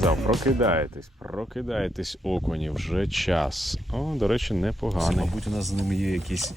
Прокидаєтесь, прокидаєтесь, окуні, вже час. О, до речі, непоганий. Мабуть, у нас з ними є якийсь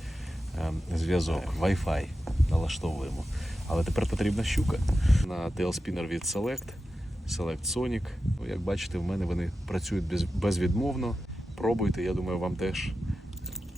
ем, зв'язок, Wi-Fi налаштовуємо. Але тепер потрібна щука. На Tailspinner від Select, Select Sonic. Ну, як бачите, в мене вони працюють без, безвідмовно. Пробуйте, я думаю, вам теж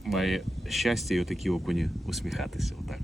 має щастя і отакі окуні усміхатися. Отак.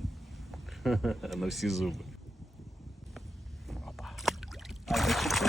На всі зуби.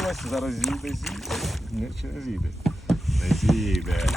Зачепилась, зараз зійде, зійде. Не чи не зійде. Не зійде.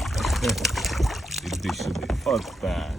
Іди сюди. От так.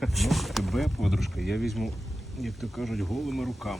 Ну, тебе, подружка, я візьму, як то кажуть, голими руками.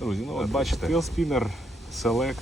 Друзі, ну от бачите, Tailspinner Select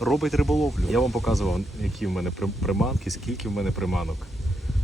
робить риболовлю. Я вам показував, які в мене приманки, скільки в мене приманок.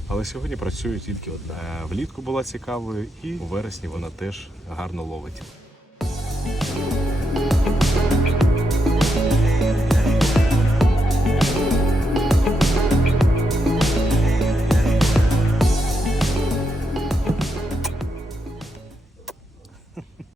Але сьогодні працює тільки одна. Влітку була цікавою, і у вересні вона теж гарно ловить.